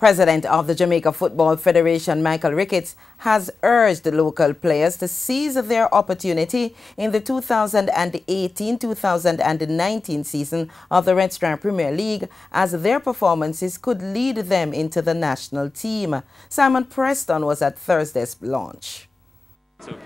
President of the Jamaica Football Federation, Michael Ricketts, has urged local players to seize their opportunity in the 2018-2019 season of the Red Stripe Premier League as their performances could lead them into the national team. Simon Preston was at Thursday's launch.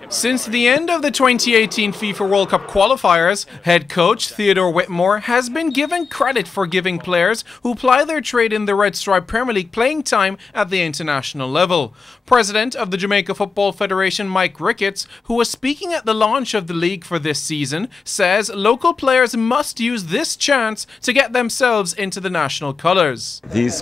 Since the end of the 2018 FIFA World Cup qualifiers, head coach Theodore Whitmore has been given credit for giving players who ply their trade in the Red Stripe Premier League playing time at the international level. President of the Jamaica Football Federation Mike Ricketts, who was speaking at the launch of the league for this season, says local players must use this chance to get themselves into the national colours. These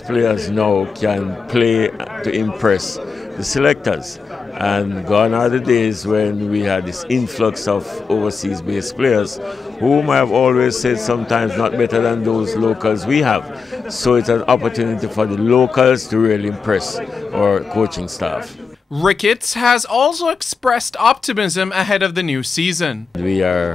players now can play to impress the selectors. And gone are the days when we had this influx of overseas based players, whom I have always said sometimes not better than those locals we have. So it's an opportunity for the locals to really impress our coaching staff. Ricketts has also expressed optimism ahead of the new season. We are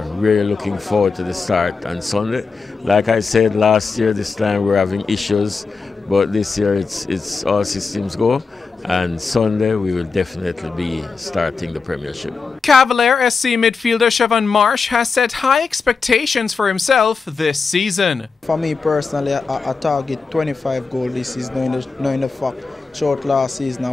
really looking forward to the start on Sunday. Like I said last year, this time we're having issues, but this year it's, it's all systems go and Sunday we will definitely be starting the Premiership. Cavalier SC midfielder Siobhan Marsh has set high expectations for himself this season. For me personally, I, I target 25 goals this season, knowing the, knowing the fact short last season I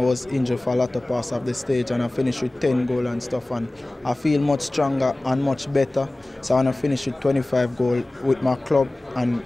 was injured for a lot of parts of the stage and I finished with 10 goals and stuff and I feel much stronger and much better. So I want to finish with 25 goals with my club and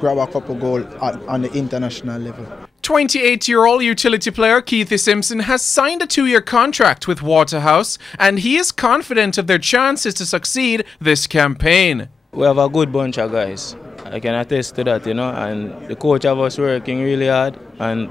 grab a couple goals on the international level. 28-year-old utility player Keithy Simpson has signed a two-year contract with Waterhouse and he is confident of their chances to succeed this campaign. We have a good bunch of guys. I can attest to that, you know, and the coach of us working really hard and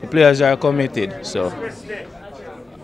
the players are committed, so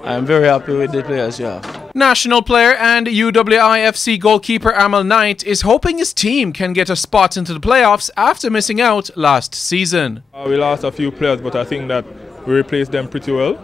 I'm very happy with the players, yeah. National player and UWIFC goalkeeper Amal Knight is hoping his team can get a spot into the playoffs after missing out last season. Uh, we lost a few players, but I think that we replaced them pretty well.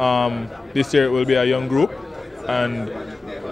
Um, this year it will be a young group, and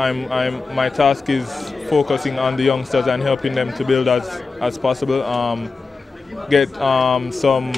I'm, I'm, my task is focusing on the youngsters and helping them to build as, as possible. Um, get um, some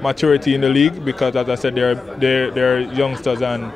maturity in the league because, as I said, they're, they're, they're youngsters and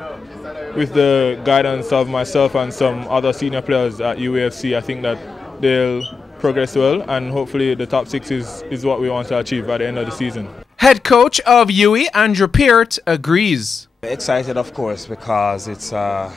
with the guidance of myself and some other senior players at UWIFC, I think that they'll progress well and hopefully the top six is, is what we want to achieve by the end of the season. Head coach of UWI, Andrew Peart, agrees. Excited, of course, because it's uh,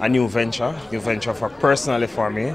a new venture, new venture for personally for me,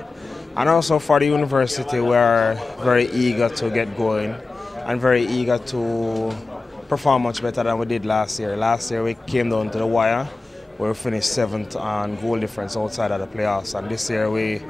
and also for the university. We're very eager to get going and very eager to perform much better than we did last year. Last year we came down to the wire we finished seventh on goal difference outside of the playoffs. And this year we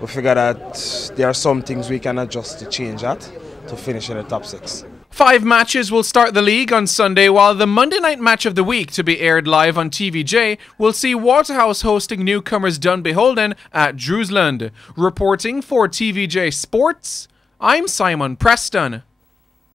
we figured that there are some things we can adjust to change that to finish in the top six. Five matches will start the league on Sunday, while the Monday night match of the week to be aired live on TVJ will see Waterhouse hosting newcomers Dunbeholden at Drewsland. Reporting for TVJ Sports, I'm Simon Preston.